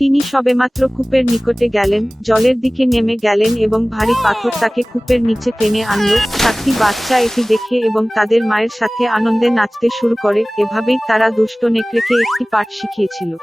তিনি সবেমাত্র কূপের নিকটে গেলেন, জলের দিকে নেমে গেলেন এবং ভারী পাথর তাকে কূপের নিচে টেনে আনলো। সাতটি বাচ্চা এটি দেখে এবং তাদের মায়ের সাথে আনন্দে নাচতে শুরু করে, এভাবেই তারা দুষ্ট নেকড়েকে একটি পাঠ শিখিয়েছিল।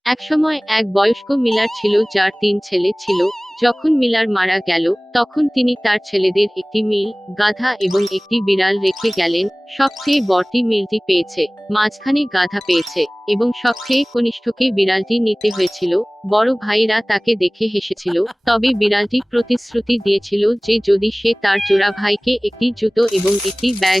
একসময় এক বয়স্ক মিলার ছিল, যার তিন ছেলে ছিল। যখন মিলার মারা গেল, তখন তিনি তার ছেলেদের একটি মিল, গাধা এবং একটি বিড়াল রেখে গেলেন। সবচেয়ে বড়টি মিলটি পেয়েছে। মাঝখানে গাধা পেয়েছে এবং সবচেয়ে কনিষ্ঠকে বিড়ালটি নিতে হয়েছিল। বড় ভাইরা তাকে দেখে হেসেছিল, তবে বিড়ালটি প্রতিশ্রুতি দিয়েছিল যে যদি সে তার জোড়া ভাইকে একটি জুতো এবং একটি ব্যাগ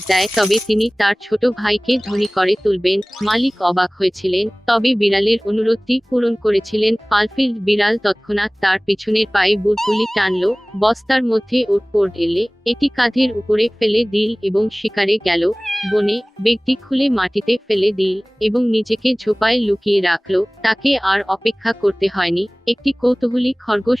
দেয়, তবে তিনি তার ছোট ভাইকে ধনী করে তুলবেন। মালিক অবাক হয়েছিলেন, তবে বিড়ালের অনুরোধটি পূরণ করেছিলেন। পালফিল্ড বিড়াল তৎক্ষণাৎ তার পিছনের পায়ে বুটগুলি টানল, বস্তার মধ্যে ওটপোর্ট এলে এটি কাঁধের উপরে ফেলে দিল এবং শিকারে গেল। বনে ব্যক্তি খুলে মাটিতে ফেলে দিল এবং নিজেকে ঝোপায় লুকিয়ে রাখল। তাকে আর অপেক্ষা করতে হয়নি। একটি কৌতূহলী খরগোশ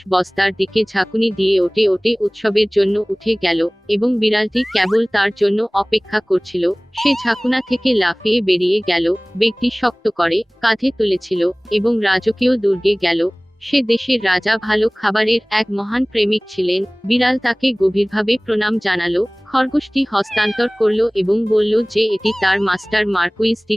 বস্তার দিকে ঝাঁকুনি দিয়ে ওটে ওটে উৎসবের জন্য উঠে গেল এবং বিড়ালটি কেবল তার জন্য অপেক্ষা করছিল। সে ঝাঁকুনা থেকে লাফিয়ে বেরিয়ে গেল। ব্যক্তি শক্ত করে কাঁধে তুলেছিল এবং রাজকীয় দুর্গে গেল। সে দেশের রাজা ভালো খাবারের এক মহান প্রেমিক ছিলেন। বিড়াল তাকে গভীরভাবে প্রণাম জানালো, খরগোশটি হস্তান্তর করল এবং বলল যে এটি তার মাস্টার মার্কুইস ডি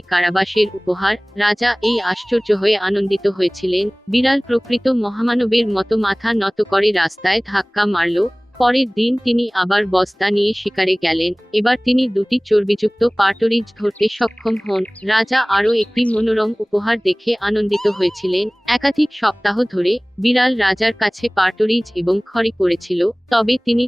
কারাবাসের উপহার। রাজা এই আশ্চর্য হয়ে আনন্দিত হয়েছিলেন। বিড়াল প্রকৃত মহামানবের মতো মাথা নত করে রাস্তায় ধাক্কা মারল। পরের দিন তিনি আবার বস্তা নিয়ে শিকারে গেলেন। এবার তিনি দুটি চর্বিযুক্ত পাটরিজ ধরতে সক্ষম হন। রাজা আরও একটি মনোরম উপহার দেখে আনন্দিত হয়েছিলেন। একাধিক সপ্তাহ ধরে বিড়াল রাজার কাছে পাটরিজ এবং খড়ি পড়েছিল, তবে তিনি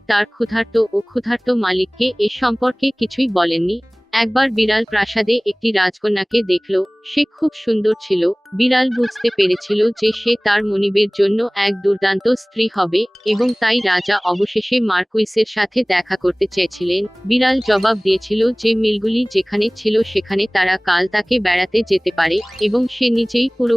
তার ক্ষুধার্ত ও ক্ষুধার্ত মালিককে এ সম্পর্কে কিছুই বলেননি। একবার বিড়াল প্রাসাদে একটি রাজকন্যাকে দেখল, সে খুব সুন্দর ছিল। বিড়াল বুঝতে পেরেছিল যে সে তার মনিবের জন্য এক দুর্দান্ত স্ত্রী হবে এবং তাই রাজা অবশেষে মার্কুইসের সাথে দেখা করতে চেয়েছিলেন। বিড়াল জবাব দিয়েছিল যে মিলগুলি যেখানে ছিল সেখানে তারা কাল তাকে বেড়াতে যেতে পারে এবং সে নিজেই পুরো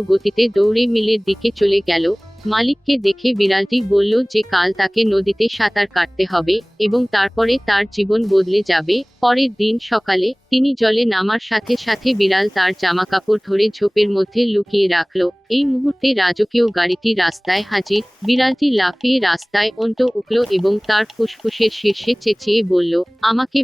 গতিতে দৌড়ে মিলের দিকে চলে গেল। মালিককে দেখে বিড়ালটি বলল যে কাল তাকে নদীতে সাঁতার কাটতে হবে এবং তারপরে তার জীবন বদলে যাবে। পরের দিন সকালে তিনি জলে নামার সাথে সাথে বিড়াল তার জামা কাপড় ধরে ঝোপের মধ্যে লুকিয়ে রাখল। এই মুহূর্তে রাজকীয় গাড়িটি রাস্তায় হাজির। বিড়ালটি লাফিয়ে রাস্তায় অন্ত উঠল এবং তার ফুসফুসের শীর্ষে চেঁচিয়ে বলল, আমাকে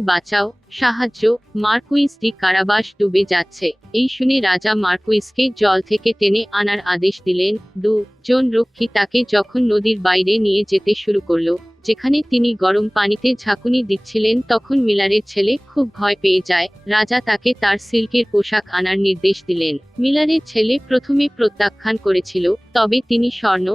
বাঁচাও। সাহায্য মার্কুইস ডি কারাবাস ডুবে যাচ্ছে। এই শুনে রাজা মার্কুইসকে জল থেকে টেনে আনার আদেশ দিলেন। দু জন রক্ষী তাকে যখন নদীর বাইরে নিয়ে যেতে শুরু করল যেখানে তিনি গরম পানিতে ঝাঁকুনি দিচ্ছিলেন তখন মিলারের ছেলে খুব ভয় পেয়ে যায়। রাজা তাকে তার সিল্কের পোশাক আনার নির্দেশ দিলেন। মিলারের ছেলে প্রথমে প্রত্যাখ্যান করেছিল, তবে তিনি স্বর্ণ,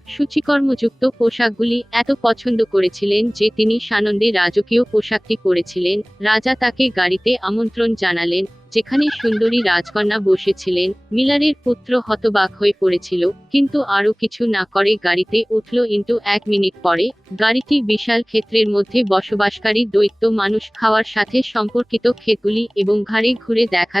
সূচিকর্মযুক্ত পোশাকগুলি এত পছন্দ করেছিলেন যে তিনি সানন্দে রাজকীয় পোশাকটি পরেছিলেন। রাজা তাকে গাড়িতে আমন্ত্রণ জানালেন। যেখানে সুন্দরী রাজকন্যা বসেছিলেন, মিলারের পুত্র হতবাক হয়ে পড়েছিল, কিন্তু আরও কিছু না করে গাড়িতে উঠল কিন্তু এক মিনিট পরে, গাড়িটি বিশাল ক্ষেত্রের মধ্যে বসবাসকারী দৈত্য মানুষ খাওয়ার সাথে সম্পর্কিত ক্ষেতগুলি এবং ঘাড়ে ঘুরে দেখা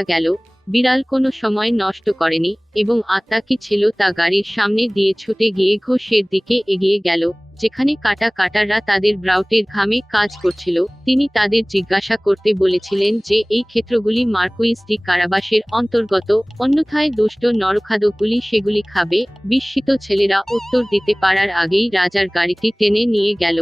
গেল, বিড়াল কোনো সময় নষ্ট করেনি এবং আত্মা কি ছিল তা গাড়ির সামনে দিয়ে ছুটে গিয়ে ঘোষের দিকে এগিয়ে গেল, যেখানে কাটা কাটাররা তাদের ব্রাউটের ঘামে কাজ করছিল। তিনি তাদের জিজ্ঞাসা করতে বলেছিলেন যে, এই ক্ষেত্রগুলি মার্কুইস ডি কারাবাসের অন্তর্গত, অন্যথায় দুষ্ট নরখাদকগুলি সেগুলি খাবে, বিস্মিত ছেলেরা উত্তর দিতে পারার আগেই রাজার গাড়িটি টেনে নিয়ে গেল,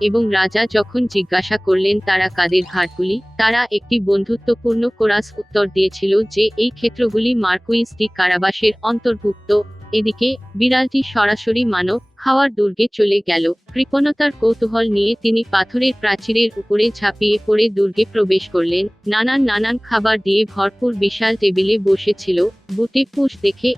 এবং রাজা যখন জিজ্ঞাসা করলেন তারা কাদের ঘাটগুলি, তারা একটি বন্ধুত্বপূর্ণ কোরাস উত্তর দিয়েছিল যে, এই ক্ষেত্রগুলি মার্কুইস ডি কারাবাসের অন্তর্ভুক্ত। এদিকে বিড়ালটি সরাসরি মানব খাওয়ার দুর্গে চলে গেল। কৃপণতার কৌতূহল নিয়ে তিনি পাথরের প্রাচীরের উপরে ঝাঁপিয়ে পড়ে দুর্গে প্রবেশ করলেন। নানান নানান খাবার দিয়ে ভরপুর বিশাল টেবিলে বসেছিল। বুটে পুষ দেখে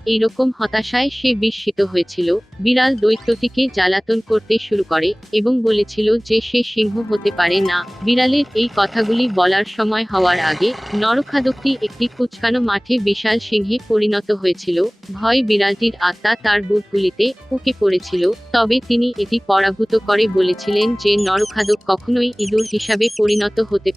এইরকম হতাশায় সে বিস্মিত হয়েছিল। বিড়াল দৈত্যটিকে জ্বালাতন করতে শুরু করে এবং বলেছিল যে সে সিংহ হতে পারে না। বিড়ালের এই কথাগুলি বলার সময় হওয়ার আগে নরখাদকটি একটি কুচকানো মাঠে বিশাল সিংহে পরিণত হয়েছিল। ভয় বিড়ালটির আত্মা তার বুটগুলিতে উকে পড়েছিল। তবে তিনি এটি পরাভূত করে বলেছিলেন যে নরখাদক কখনোই ইঁদুর হিসাবে পরিণত হতে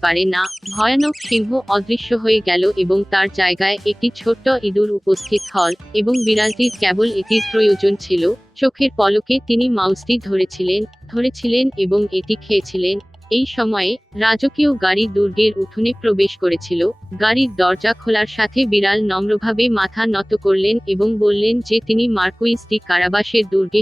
পারে না। ভয়ানক সিংহ অদৃশ্য হয়ে গেল এবং তার জায়গায় একটি ছোট্ট ইঁদুর উপস্থিত হল এবং বিড়ালটির কেবল এটির প্রয়োজন ছিল। চোখের পলকে তিনি মাউসটি ধরেছিলেন ধরেছিলেন এবং এটি খেয়েছিলেন। এই সময়ে রাজকীয় গাড়ি দুর্গের উঠোনে প্রবেশ করেছিল। গাড়ির দরজা খোলার সাথে বিড়াল নম্রভাবে মাথা নত করলেন এবং বললেন যে তিনি মার্কুইস ডি কারাবাসের দুর্গে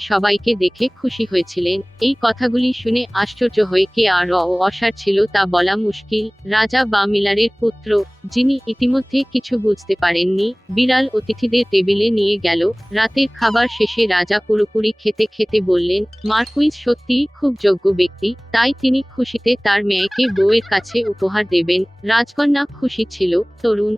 সবাইকে দেখে খুশি হয়েছিলেন। এই কথাগুলি শুনে আশ্চর্য হয়ে কে আর অসার ছিল তা বলা মুশকিল। রাজা বা মিলারের পুত্র, যিনি ইতিমধ্যে কিছু বুঝতে পারেননি, বিড়াল অতিথিদের টেবিলে নিয়ে গেল। রাতের খাবার শেষে রাজা পুরোপুরি খেতে খেতে বললেন মার্কুইজ সত্যিই খুব যোগ্য ব্যক্তি, তাই তিনি খুশিতে তার মেয়েকে বউয়ের কাছে উপহার দেবেন। রাজকন্যা খুশি ছিল। তরুণ,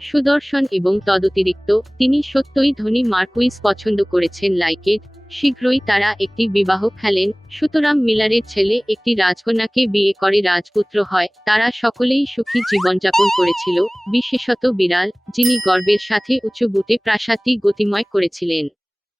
সুদর্শন এবং তদতিরিক্ত, তিনি সত্যই ধনী মার্কুইজ পছন্দ করেছেন লাইকেট শীঘ্রই তারা একটি বিবাহ খেলেন। সুতরাং মিলারের ছেলে একটি রাজকন্যাকে বিয়ে করে রাজপুত্র হয়। তারা সকলেই সুখী জীবনযাপন করেছিল। বিশেষত বিড়াল, যিনি গর্বের সাথে উঁচু বুটে প্রাসাদটি গতিময় করেছিলেন।